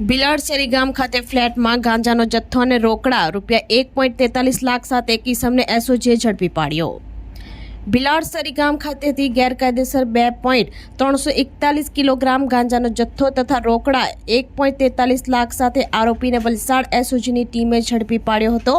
બિલાડશેરી ગામ ખાતે ફ્લેટમાં ગાંજાનો જથ્થો અને રોકડા રૂપિયા એક પોઈન્ટ તેતાલીસ લાખ સાથે કિસમને એસઓજીએ ઝડપી પાડ્યો. બિલાડસરી ગામ ખાતેથી ગેરકાયદેસર બે પોઈન્ટ ત્રણસો એકતાલીસ કિલોગ્રામ ગાંજાનો જથ્થો તથા રોકડા એક પોઈન્ટ તેતાલીસ લાખ સાથે આરોપીને વલસાડ એસઓજીની ટીમે ઝડપી પાડ્યો હતો.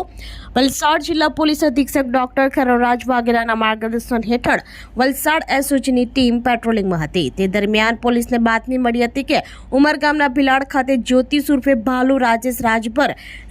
વલસાડ જિલ્લા પોલીસ અધિક્ષક ડોક્ટર ખરણરાજ વાઘેલાના માર્ગદર્શન હેઠળ વલસાડ એસઓજીની ટીમ પેટ્રોલિંગમાં હતી. તે દરમિયાન પોલીસને બાતમી મળી હતી કે ઉમરગામના ભિલાડ ખાતે જ્યોતિ સુરફે ભાલુ રાજેશ રાજભર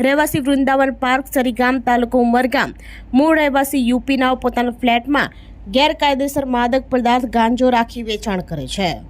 રહેવાસી વૃંદાવન પાર્ક સરીગામ તાલુકો ઉમરગામ. મૂળ રહેવાસી યુપીનાઓ પોતાના ફ્લેટમાં ગેરકાયદેસર માદક પદાર્થ ગાંજો રાખી વેચાણ કરે છે.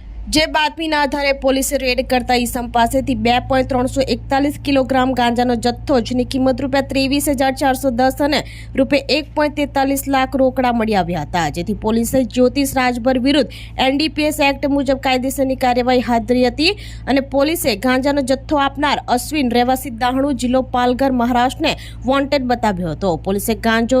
જે બાતમીના આધારે પોલીસે રેડ કરતા ઈસમ પાસેથી બે પોઈન્ટ ત્રણસો એકતાલીસ કિલોગ્રામ ગાંજાનો જથ્થો, જેની કિંમત રૂપિયા ત્રેવીસ હજાર ચારસો દસ અને રૂપિયા એક પોઈન્ટ તેતાલીસ લાખ રોકડા મળી આવ્યા હતા. જેથી પોલીસે જ્યોતિષ રાજભર વિરુદ્ધ એનડીપીએસ એક્ટ મુજબ કાયદેસરની કાર્યવાહી હાથ ધરી હતી અને પોલીસે ગાંજાનો જથ્થો આપનાર અશ્વિન રહેવાસી દાહણુ જિલ્લો પાલઘર, મહારાષ્ટ્રને વોન્ટેડ બતાવ્યો હતો. પોલીસે ગાંજો,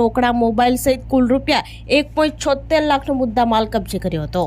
રોકડા, મોબાઈલ સહિત કુલ રૂપિયા એક પોઈન્ટ છોતેર લાખનો મુદ્દા માલ કબજે કર્યો હતો.